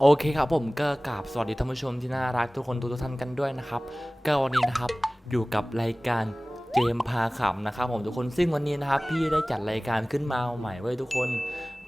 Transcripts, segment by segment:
โอเคครับผมก็กราบสวัสดีท่านผู้ชมที่น่ารักทุกคนทุกท่านกันด้วยนะครับก็วันนี้นะครับอยู่กับรายการเจมพาขำนะครับผมทุกคนซึ่งวันนี้นะครับ พี่ได้จัดรายการขึ้นมาใหม่ไว้ทุกคน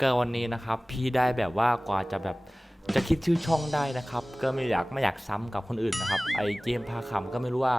ก็วันนี้นะครับ พี่ได้แบบว่ากว่าจะแบบจะคิดชื่อช่องได้นะครับ ก็ไม่อยากไม่อยากซ้ำกับคนอื่นนะครับไอเจมพาขำก็ไม่รู้ว่า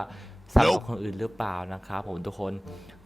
ซ้ำกับคนอื่นหรือเปล่านะครับผมทุกคน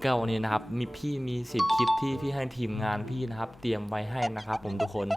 ก็วันนี้นะครับมีพี่มีสิบคลิปที่พี่ให้ทีมงานพี่นะครับ เตรียมไว้ให้นะครับ ผมทุกคน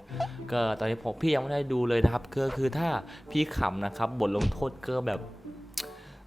ก็ตอนนี้ผมพี่ยังไม่ได้ดูเลยนะครับก็คือถ้าพี่ขำนะครับ บทลงโทษก็แบบ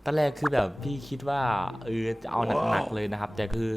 ตอนแรกคือแบบพี่คิดว่าเออจะเอาหนักๆเลยนะครับ แต่คือ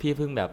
พี่เพิ่งแบบ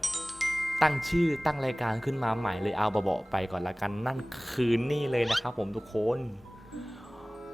ตั้งชื่อตั้งรายการขึ้นมาใหม่เลยเอาเบาๆไปก่อนละกันนั่นคือนี่เลยนะครับ ผมทุกคน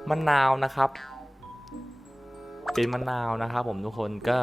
มะนาวนะครับ เป็นมะนาวนะครับผมทุกคนก็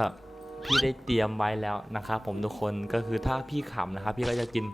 พี่ได้เตรียมไว้แล้วนะครับผมทุกคนก็คือถ้าพี่ขำนะครับพี่ก็จะกิน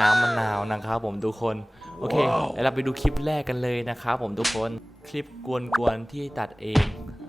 น้ำมะนาวนะครับผมทุกคนโอเคเดี๋ยวเราไปดูคลิปแรกกันเลยนะครับผมทุกคนคลิปกวนๆที่ตัดเอง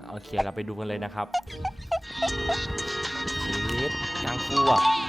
โอเคเราไปดูกันเลยนะครับชีสกลางคั่วทุ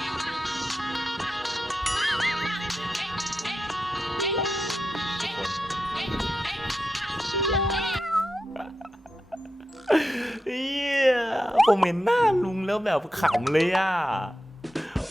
ผมเห็นหน้าลุงแล้วแบบขำเลยอะ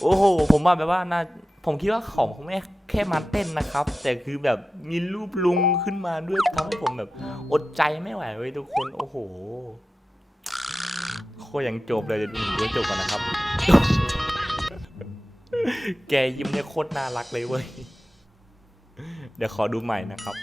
โอ้โห ผมว่าแบบว่าน่า ผมคิดว่าของคงไม่แค่มาเต้นนะครับ แต่คือแบบมีรูปลุงขึ้นมาด้วยทำให้ผมแบบ อดใจไม่ไหวเว้ยทุกคน โอ้โหโคตรยังจบเลยเดี๋ยวดูดูจบก่อนนะครับ แกยิ้มเนี่ยโคตรน่ารักเลยเว้ย เดี๋ยวขอดูใหม่นะครับ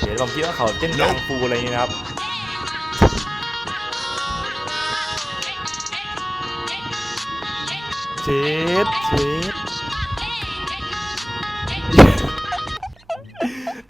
เดี๋ยวผมคิดว่าเขาเต้นกังฟูอะไรอย่างนี้นะครับ เช็ดเช็ด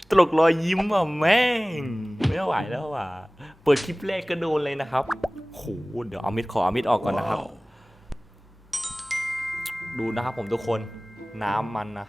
ตลกรอยยิ้มอะแม่ง ไม่ไหวแล้วว่ะ เปิดคลิปแรกก็โดนเลยนะครับโหเดี๋ยวเอามิดขอเอามิดออกก่อนนะครับ ดูนะครับผมทุกคนน้ำมันนะ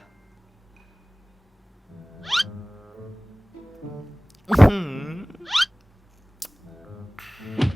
อื้อหือ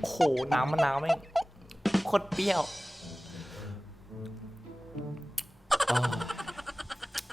โอ้โหน้ำมะนาวแม่งโคตรเปรี้ยว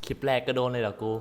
คลิปแรกก็โดนเลยเหรอกู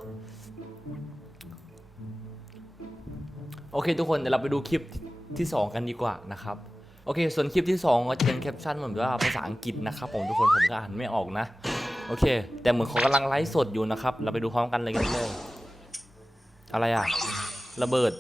โอเคทุกคนเดี๋ยวเราไปดูคลิปที่ 2 กันดีกว่านะครับ โอเค ส่วนคลิปที่ 2 ก็จะเป็นแคปชั่นเหมือนว่าภาษาอังกฤษนะครับผมทุกคนผมก็อ่านไม่ออกนะ โอเค แต่เหมือนเขากำลังไลฟ์สดอยู่นะครับ เราไปดูพร้อมกันเลยกันเลยอะไรอะระเบิด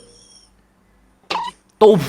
ตุ้ม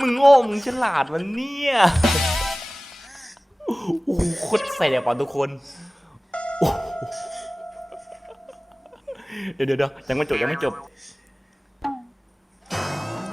มึงโง่ มึงฉลาดมันเนี่ย โอ้โหโคตรใส่แดดปอนทุกคนโอ้โหเดี๋ยวเดี๋ยวเดี๋ยวยังไม่จบยังไม่จบ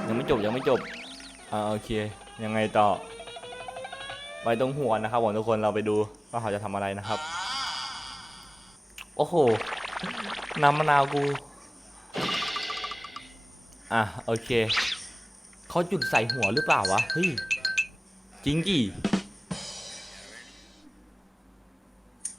ยังไม่จบยังไม่จบอ่าโอเค ยังไงต่อ ไปตรงหัวนะครับผมทุกคนเราไปดูว่าเขาจะทำอะไรนะครับ โอ้โหน้ำมะนาวกู อะโอเคเขาจุดใส่หัวหรือเปล่าวะเฮ้ยจริงกี่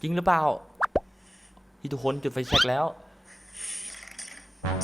จริงหรือเปล่า ที่ทุกคนจุดไฟแช็กแล้ว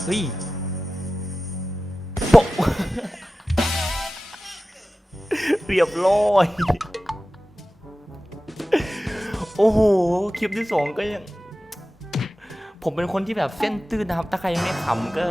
เฮ้ยโปะเรียบร้อย โอ้โห คลิปที่สองก็ยัง ผมเป็นคนที่แบบเส้นตื้นนะครับ ถ้าใครยังไม่ขำก็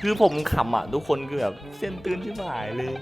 คือผมขำอะ ทุกคนคือแบบเส้นตื้นที่หายเลย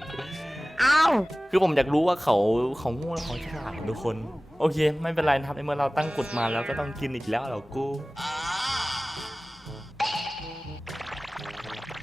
อ้าวคือผมอยากรู้ว่าเขาเขาโง่หรือเขาฉลาดทุกคน โอเค ไม่เป็นไรนะครับในเมื่อเราตั้งกฎมาแล้วก็ต้องกินอีกแล้วเหรากู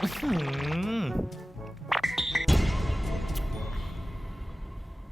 อื้อหือ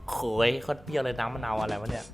โขยโคตรเปรี้ยวเลยน้ำมะนาวอะไรวะเนี่ย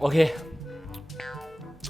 โอเค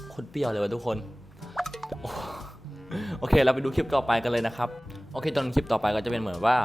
โคตรเปรี้ยวเลยวะทุกคน โอ้โอเค เราไปดูคลิปต่อไปกันเลยนะครับ โอเคตอนคลิปต่อไปก็จะเป็นเหมือนว่า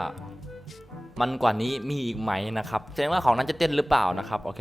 มันกว่านี้มีอีกไหมนะครับแสดงว่าของนั้นจะเต้นหรือเปล่านะครับโอเค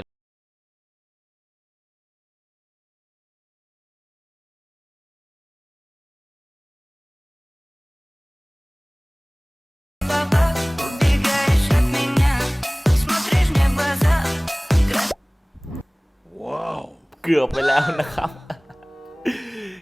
เกือบไปแล้วนะครับ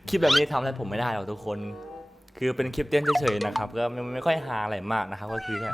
คลิปแบบนี้ทำอะไรผมไม่ได้หรอกทุกคน คือเป็นคลิปเต้นเฉยๆนะครับก็ไม่ไม่ค่อยฮาอะไรมากนะครับ ก็คือแค่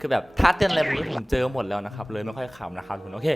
คือแบบท่าเต้นอะไรแบบนี้ผมเจอหมดแล้วนะครับ เลยไม่ค่อยขำนะครับทุกคนโอเค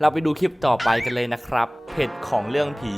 เราไปดูคลิปต่อไปกันเลยนะครับเพจของเรื่องผี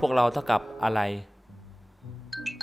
พวกเราเท่ากับอะไร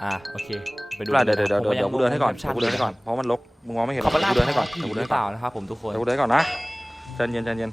อะโอเค ไปดูเดี๋ยวเดี๋ยวเดี๋ยวผมเดี๋ยวกูเดินให้ก่อนงงเดี๋ยวกูเดินให้ก่อนเพราะมันลกมึงมองไม่เห็นเขาไปล่ากูเดินให้ก่อนผีเดี๋ยวกูหเดินรือให้เปก่อนล่านะครับผมทุกคนเดี๋ยวกูเดินให้ก่อนนะใจเย็นใจเย็น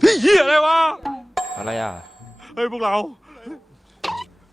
เฮ้ยเหี้ยอะไรวะอะไรอะเฮ้ยพวกเรา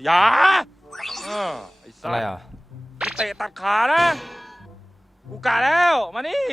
อย่า เออไอ้สัอะไรสอะกูเตะตัดขานะ กูกะแล้ว มานี่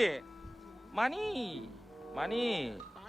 มานี่ มานี่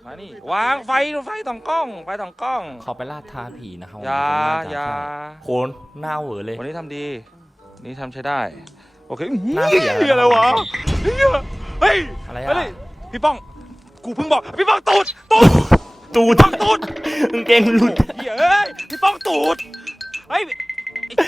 มานี่ วางไฟไฟต่องกล้อง ไฟต่องกล้องเขาไปล่าท้าผีนะครับอย่าผมอย่า โคนหน้าเหวอเลย วันนี้ทำดีวันนี้ทำใช้ได้ โอเคหน้าเสียเหี้ยอะไรวะเหี้ยเฮ้ยอะไรเฮ้อะยพี่ป้อง กูเพิ่งบอก พี่ป้องตูด ตูด ตูดป้องตูด กางเกงหลุดเฮ้ยเอ้ย พี่ป้องตูด เฮ้ยไอ้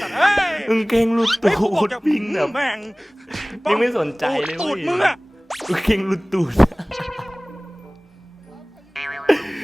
สัตว์เฮ้ยกางเกงหลุดตูเฮ้ยกูบอกดจะวิ่งแบบแม่งพี่ป้อยังไม่สนใจเลยตูเว้ดยมึงอะกางเกงหลุดตูดเ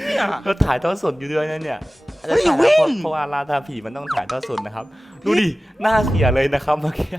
นี่ยเราถ่ายทอดสดอยู่ด้วยนะเนี่ยอาจจะเฮ้ยถ่ายวิ่เพราะงเพราะว่าลาทาผีมันต้องถ่ายทอดสดนะครับ ดูดิหน้าเสียเลยนะครับเมื่อกี้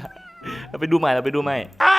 เราไปดูใหม่เราไปดูใหม่อะ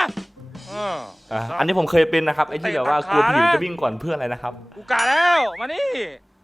เอออะอันนี้ผมเคยเป็นนะครับไอ้ที่แบบว่ากลัวผีจะวิ่งก่อนเพื่อนอะไรนะครับ กูกะแล้ว มานี่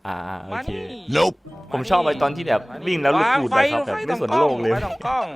อ่าโอมาเค นี่ Nope ผมชอบไอ้ตอนที่แบบวิ่งแล้วหลุดตูดนะครับแบบไม่สนโลกเลยไฟต่องกล้อง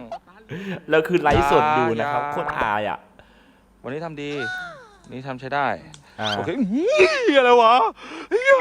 แล้วคือไลฟ์สดอยู่นะครับอย่า โคตรอายอะวันนี้ทำดีวันนี้ทำใช้ได้ อ่าโอเคเฮียอะไรวะเฮีย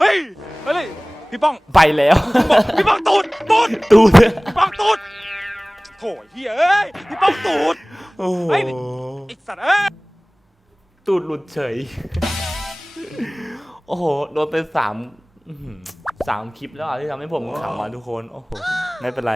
เฮ้ยเฮ้ยพี่ป้องไปแล้ว พี่ป้องตูดตูดตูดพี่ป้องตูดโถ่เฮียเอ้ยพี่ป้องตูด โอ้โหเฮ้ย ไอ้สัตว์เอ้ยตูดหลุดเฉย โอ้โหโดนไปสาม อื้อหือสามคลิปแล้วอะที่ทำให้ผมขำมาทุกคน โอ้โห ไม่เป็นไร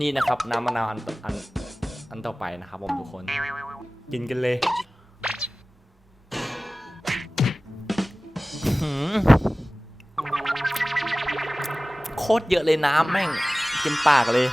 นี่นะครับน้ำมะนาวอันอันอันต่อไปนะครับผมทุกคน กินกันเลยอื้อหือโคตรเยอะเลยน้ำแม่งเต็มปากเลย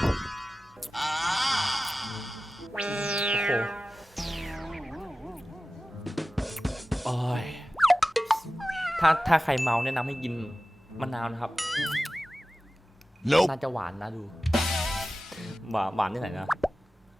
ถ้าถ้าใครเมาแนะนำให้กินมะนาวนะครับ Nope น่าจะหวานนะดู หวานหวานที่ไหนนะ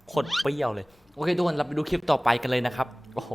โคตรเปรี้ยวเลย โอเคทุกคนเราไปดูคลิปต่อไปกันเลยนะครับ โอ้โห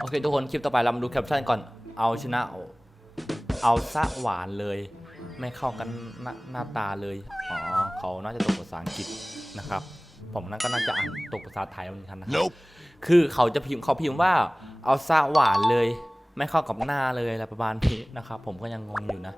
โอเคทุกคนคลิปต่อไปเรามาดูแคปชั่นก่อน เอาชนะ เอาเอาซะหวานเลย ไม่เข้ากันหน้าหน้าตาเลย อ๋อ เขาน่าจะตกภาษาอังกฤษนะครับ ผมนั่นก็น่าจะอ่านตกภาษาไทยเหมือนกันนะครับ Nope คือเขาจะพิมพ์เขาพิมพ์ว่า เอาซาหวานเลย ไม่เข้ากับหน้าเลยอะไรประมาณนี้นะครับผมก็ยังงงอยู่นะ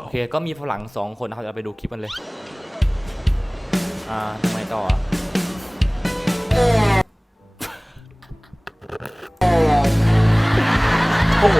โอเคก็มีฝรั่งสองคนนะครับเราไปดูคลิปกันเลย อ่าทำไมต่ออะโอ้โห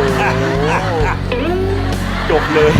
จบเลย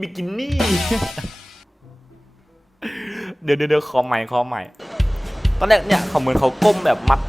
บิกินี่เดี๋ยวเดี๋ยวเดี๋ยวขอใหม่ขอใหม่ ตอนแรกเนี่ยเขาเหมือนเขาก้มแบบมัด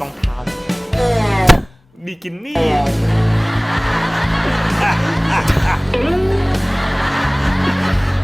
รองเท้าบิกินี่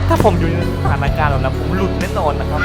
ถ้าผมอยู่ในสถานการณ์แบบนั้นผมหลุดแน่นอนนะครับ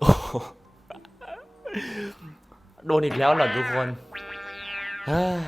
โอ้โหโดนอีกแล้วเหรอทุกคน เฮ้ย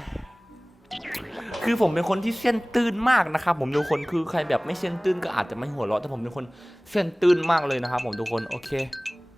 คือผมเป็นคนที่เส้นตื้นมากนะครับผมทุกคนคือใครแบบไม่เส้นตื้นก็อาจจะไม่หัวเราะแต่ผมเป็นคนเส้นตื้นมากเลยนะครับ ผมทุกคนโอเค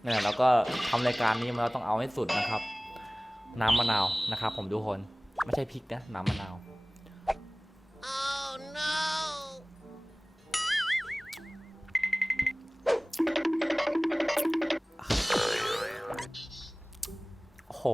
เนี่ยเราก็ทำรายการนี้มาแล้วต้องเอาให้สุดนะครับ น้ำมะนาวนะครับ ผมทุกคนไม่ใช่พริกนะน้ำมะนาวโอ้โห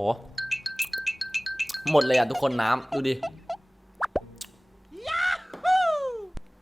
หมดเลยอะทุกคนน้ำดูดิ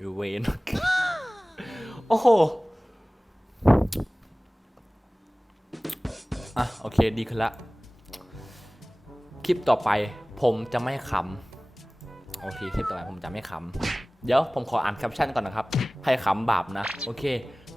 อยู่เวนโอ้โหอะโอเคดีขึ้นละ คลิปต่อไปผมจะไม่ขำโอเคคลิปต่อไปผมจะไม่ขำเดี๋ยวผมขออ่านแคปชั่นก่อนนะครับให้ขำบาปนะ โอเค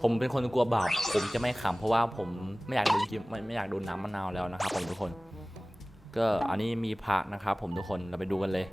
ผมเป็นคนกลัวบาปผมจะไม่ขำเพราะว่าผมไม่อยากโดนกินไม่ไม่อยากโดนน้ำมะนาวแล้วนะครับ ผมทุกคน ก็อันนี้มีพระนะครับ ผมทุกคนเราไปดูกันเลย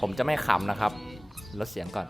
ผมจะไม่ขำนะครับ ลดเสียงก่อน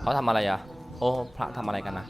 เขาทำอะไรอะ โอ้ พระทำอะไรกันนะ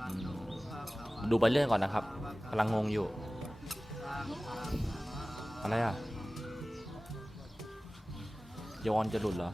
อืมดูไปเรื่องก่อนนะครับกำลังงงอยู่ อะไรอะยอนจะหลุดเหรอ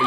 อี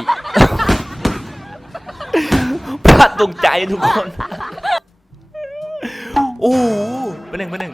พลาดตรงใจทุกคน โอ้โหเป็นหนึ่งเป็นหนึ่ง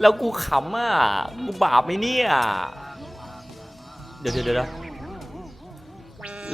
แล้วกูขำอะ กูบาปไหมเนี่ย เดี๋ยวเดี๋ยวเดี๋ยว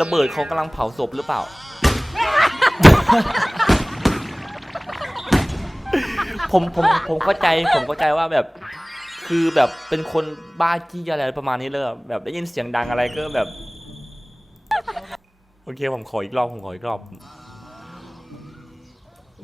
ระเบิดเขากำลังเผาศพหรือเปล่า ผมผมผมเข้าใจผมเข้าใจว่าแบบคือแบบเป็นคนบ้าจี้อะไรประมาณนี้เลยแบบได้ยินเสียงดังอะไรก็แบบ โอเคผมขออีกรอบผมขออีกรอบ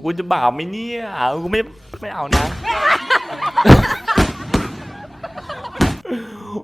กูจะบาปไหมเนี่ยกูไม่ไม่เอานะ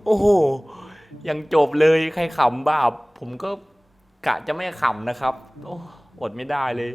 โอ้โห ยังจบเลยใครขำบ้าผมก็กะจะไม่ขำนะครับ โอ้อดไม่ได้เลย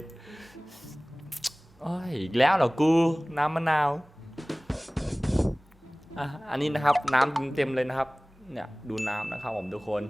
โอ้ยอีกแล้วเหรอกู น้ำมะนาวอะอันนี้นะครับ น้ำเต็มเลยนะครับ เนี่ยดูน้ำนะครับผมทุกคน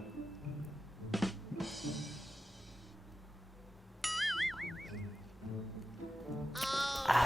อ่า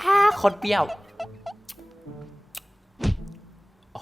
อ่าโคตรเปรี้ยว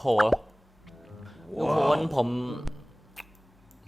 โอ้โหทุกคนผม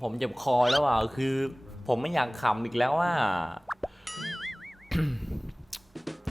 ผมเจ็บคอแล้วอะคือ ผมไม่อยากขำอีกแล้วอะ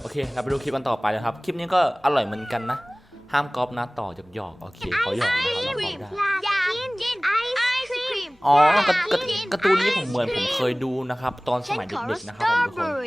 โอเค เราไปดูคลิปกันต่อไปนะครับ คลิปนี้ก็อร่อยเหมือนกันนะ ห้ามก๊อปนะต่อจากหยอก โอเคเขาหยอกนะครับเราก๊อปได้อยากกินกินไอศครีมอ๋อการ์การ์การ์ตูนนี้ผมเหมือนผมเคยดูนะครับ ตอนสมัยเด็กๆนะครับผมทุกคน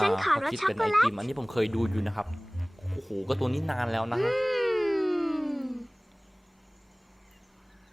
ฉันขอรสคิดช็อกเป็นโกไอแลตติมอันนี้ผมเคยดูอยู่นะครับโอ้โหการ์ตูนนี้นานแล้วนะฮะ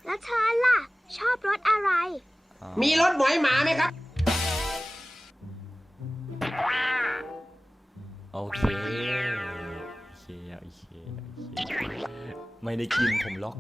แล้วเธอล่ะ ชอบรสอะไรอ่ามีรถหมอยหมาไหมครับโอเคโอเค โอเค โอเค ไม่ได้กินผมล็อก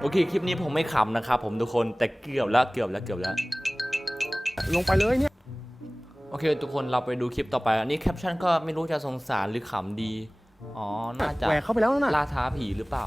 โอเค คลิปนี้ผมไม่ขำนะครับผมทุกคนแต่เกือบแล้วเกือบแล้วเกือบแล้ว ลงไปเลยเนี่ยโอ เคทุกคนเราไปดูคลิปต่อไป อันนี้แคปชั่นก็ไม่รู้จะสงสารหรือขำดี อ๋อ น่าจะแหวกเข้าไปแล้วนะล่าท้าผีหรือเปล่า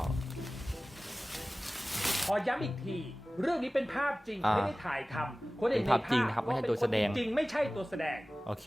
ขอย้ำอีกที เรื่องนี้เป็นภาพจริง อ่าไม่ได้ถ่ายทำคนเห็นเป็นภาพจริงนะครับไม่ใช่ตัวแสดงจริงๆไม่ใช่ตัวแสดง โอเค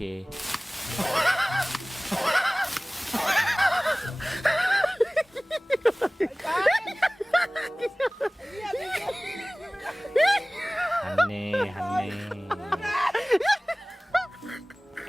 ฮันเน่ฮันเน่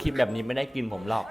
คลิปแบบนี้ไม่ได้กินผมหรอก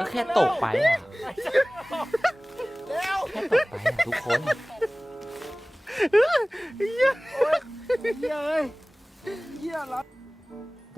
ก็แค่ตกไปอะแค่ตกไปอะทุกคน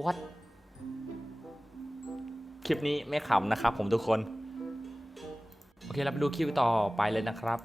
วัดคลิปนี้ไม่ขำนะครับผมทุกคน โอเคเราไปดูคลิปต่อไปเลยนะครับ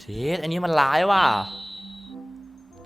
เชดอันนี้มันร้ายว่ะ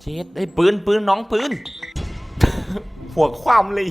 เชดไอ้ปืนปืนน้องปืนหัวความเลย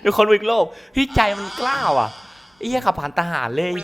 เดี๋ยวคนวิกโลกพี่ใจมันกล้าว่ะไอ้เหี้ยขับผ่านทหารเลย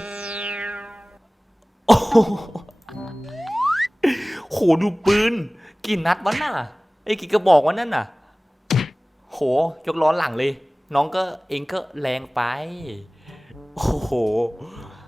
โอ้โหโหดูปืนกี่นัดวะน่ะไอ้กี่กระบอกวะนั่นน่ะ โหยกล้อหลังเลย น้องก็เองก็แรงไป โอ้โห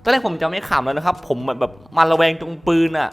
ตอนแรกผมจะไม่ขำแล้วนะครับ ผมแบบมาระแวงตรงปืนอะ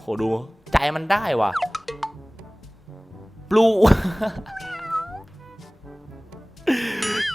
โหดู ใจมันได้ว่ะปลู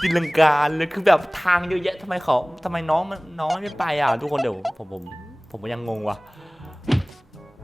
จินลังการเลยคือแบบทางเยอะแยะทำไมเขาทำไมน้องมันน้องไม่ไปอะทุกคนเดี๋ยวผมผมผมยังงงว่ะ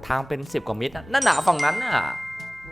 ทางเป็นสิบกว่าเมตรนั่นหนาฝั่งนั้นน่ะ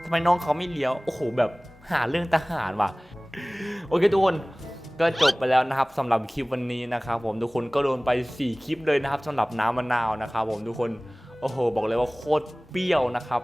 ทำไมน้องเขาไม่เลี้ยว โอ้โห แบบหาเรื่องทหารว่ะ โอเคทุกคน ก็จบไปแล้วนะครับสำหรับคลิปวันนี้นะครับผมทุกคนก็โดนไป 4 คลิปเลยนะครับสำหรับน้ำมะนาวนะครับผมทุกคน โอ้โห บอกเลยว่าโคตรเปรี้ยวนะครับ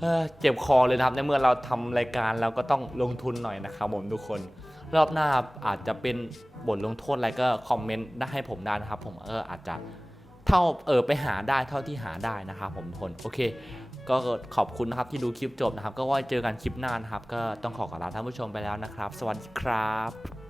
เเจ็บคอเลยนะครับในเมื่อเราทำรายการเราก็ต้องลงทุนหน่อยนะครับผมทุกคน รอบหน้าอาจจะเป็นบทลงโทษอะไรก็คอมเมนต์ได้ให้ผมได้นะครับ ผมเอออาจจะเท่าเออไปหาได้เท่าที่หาได้นะครับผมทุกคนโอเค ก็ขอบคุณนะครับที่ดูคลิปจบนะครับ ก็ไว่าเจอกันคลิปหน้านะครับ ก็ต้องขอกลาท่านผู้ชมไปแล้วนะครับ สวัสดีครับ